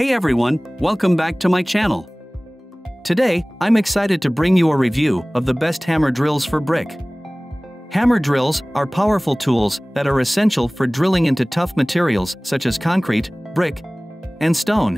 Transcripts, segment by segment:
Hey everyone, welcome back to my channel. Today, I'm excited to bring you a review of the best hammer drills for brick. Hammer drills are powerful tools that are essential for drilling into tough materials such as concrete, brick, and stone.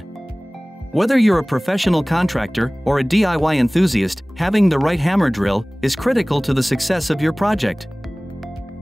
Whether you're a professional contractor or a DIY enthusiast, having the right hammer drill is critical to the success of your project.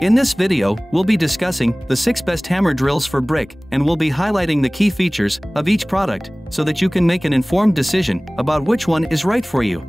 In this video, we'll be discussing the 6 best hammer drills for brick and we'll be highlighting the key features of each product so that you can make an informed decision about which one is right for you.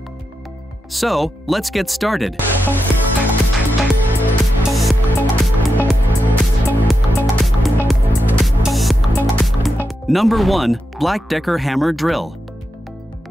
So, let's get started. Number 1. Black Decker Hammer Drill.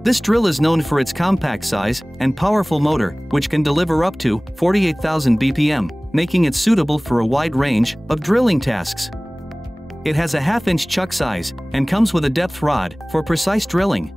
This drill is known for its compact size and powerful motor, which can deliver up to 48,000 BPM, making it suitable for a wide range of drilling tasks. It has a half-inch chuck size and comes with a depth rod for precise drilling.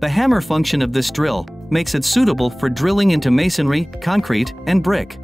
The hammer function of this drill makes it suitable for drilling into masonry, concrete, and brick.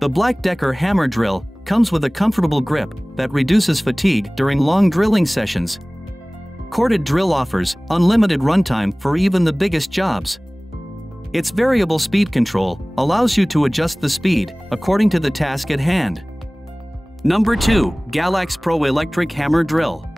The Black Decker hammer drill comes with a comfortable grip that reduces fatigue during long drilling sessions. Corded drill offers unlimited runtime for even the biggest jobs. Its variable speed control allows you to adjust the speed according to the task at hand. Number 2. Galax Pro Electric Hammer Drill.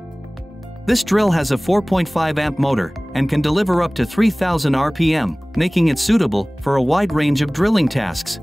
This drill has a 4.5 amp motor and can deliver up to 3000 RPM, making it suitable for a wide range of drilling tasks.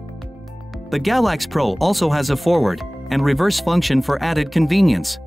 The Galax Pro also has a forward and reverse function for added convenience.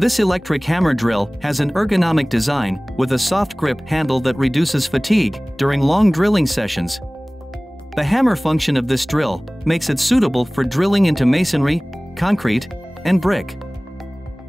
This electric hammer drill has an ergonomic design with a soft grip handle that reduces fatigue during long drilling sessions. The hammer function of this drill makes it suitable for drilling into masonry, concrete, and brick.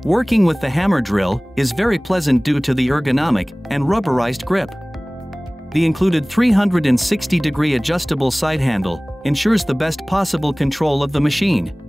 Working with the hammer drill is very pleasant due to the ergonomic and rubberized grip. The included 360 degree adjustable side handle ensures the best possible control of the machine.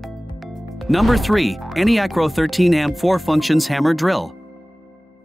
Number 3. Eneacro 13 amp 4 functions hammer drill.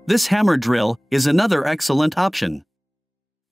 This hammer drill is another excellent option.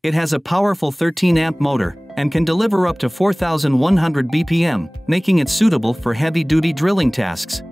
It has a powerful 13 amp motor and can deliver up to 4100 BPM, making it suitable for heavy-duty drilling tasks.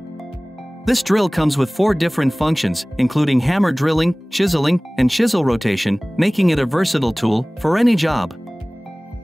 This drill comes with four different functions, including hammer drilling, chiseling, and chisel rotation, making it a versatile tool for any job.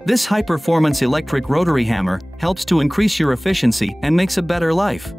This high-performance electric rotary hammer helps to increase your efficiency and makes a better life.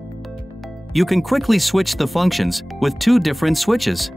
You can quickly switch the functions with two different switches.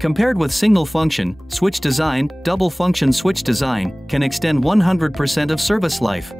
Compared with single function, switch design, double function switch design can extend 100% of service life.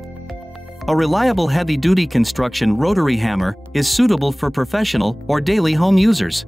A reliable heavy-duty construction rotary hammer is suitable for professional or daily home users.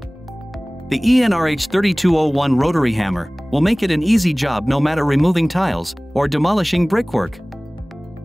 The ENRH 3201 rotary hammer will make it an easy job no matter removing tiles or demolishing brickwork.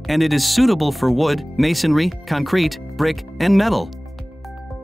And it is suitable for wood, masonry, concrete, brick, and metal.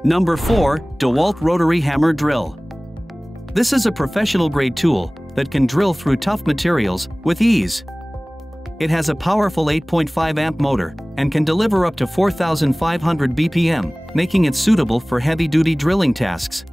Number 4. DeWalt Rotary Hammer Drill. This is a professional grade tool that can drill through tough materials with ease. It has a powerful 8.5 amp motor and can deliver up to 4,500 BPM, making it suitable for heavy-duty drilling tasks.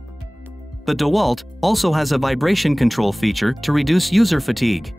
The DeWalt also has a vibration control feature to reduce user fatigue.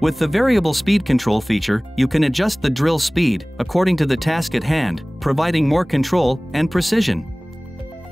With the variable speed control feature, you can adjust the drill speed according to the task at hand, providing more control and precision.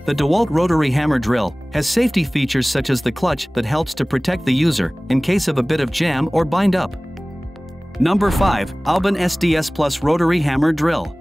The DeWalt rotary hammer drill has safety features such as the clutch that helps to protect the user in case of a bit of jam or bind up. Number 5. Aoben SDS Plus Rotary Hammer Drill.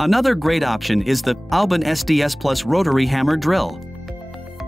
Another great option is the Aoben SDS Plus Rotary Hammer Drill.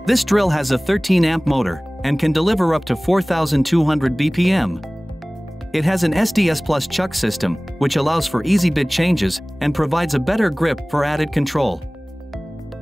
This drill has a 13 amp motor and can deliver up to 4,200 BPM. It has an SDS Plus chuck system, which allows for easy bit changes and provides a better grip for added control.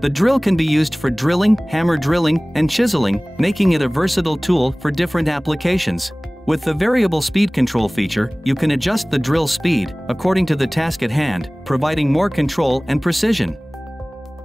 The drill can be used for drilling, hammer drilling, and chiseling, making it a versatile tool for different applications. With the variable speed control feature, you can adjust the drill speed according to the task at hand, providing more control and precision.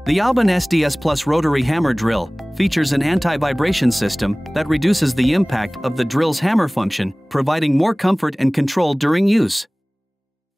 The Aoben SDS Plus rotary hammer drill features an anti-vibration system that reduces the impact of the drill's hammer function, providing more comfort and control during use.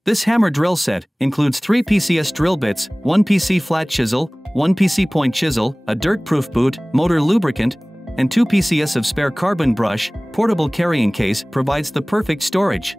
This hammer drill set includes 3 PCS drill bits, 1 PC flat chisel, 1 PC point chisel, a dirt-proof boot, motor lubricant, and 2 PCS of spare carbon brush, portable carrying case provides the perfect storage.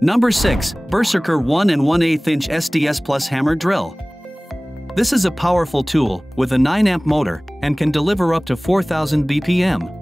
Number 6. Berserker 1 and 1 8 inch SDS Plus Hammer Drill. This is a powerful tool with a 9 amp motor and can deliver up to 4000 BPM.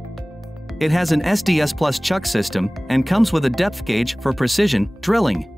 It has an SDS Plus chuck system and comes with a depth gauge for precision drilling.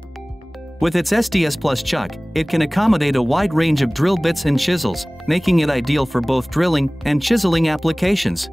With its SDS Plus chuck, it can accommodate a wide range of drill bits and chisels, making it ideal for both drilling and chiseling applications.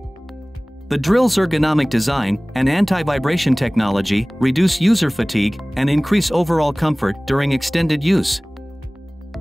The drill's ergonomic design and anti-vibration technology reduce user fatigue and increase overall comfort during extended use.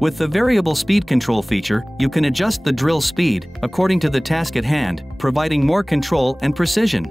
With the variable speed control feature, you can adjust the drill speed according to the task at hand, providing more control and precision.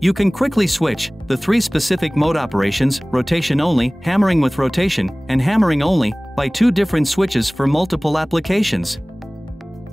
You can quickly switch the three specific mode operations, rotation only, hammering with rotation, and hammering only, by two different switches for multiple applications.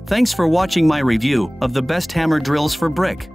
Thanks for watching my review of the best hammer drills for brick.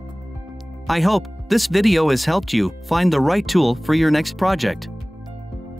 I hope this video has helped you find the right tool for your next project.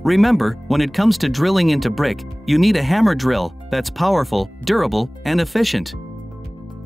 Remember, when it comes to drilling into brick, you need a hammer drill that's powerful, durable, and efficient.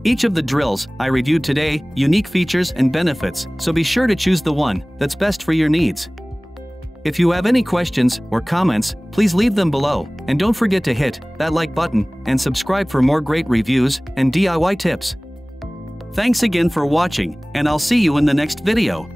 Each of the drills I reviewed today unique features and benefits, so be sure to choose the one that's best for your needs. If you have any questions or comments, please leave them below, and don't forget to hit that like button and subscribe for more great reviews and DIY tips. Thanks again for watching, and I'll see you in the next video.